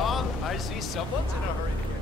I see someone's in a hurry to get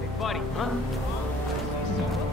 Hey, buddy. Huh?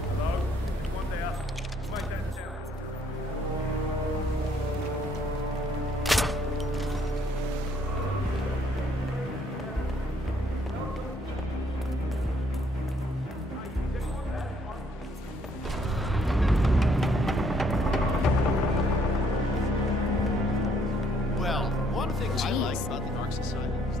Thing I like about the Ark Society is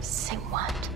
Say what?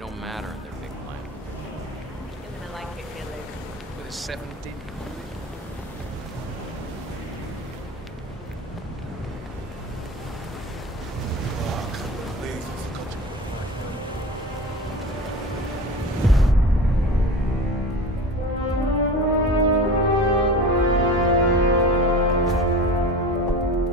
We don't matter in their big plan. You're gonna like it, Billy. With a 17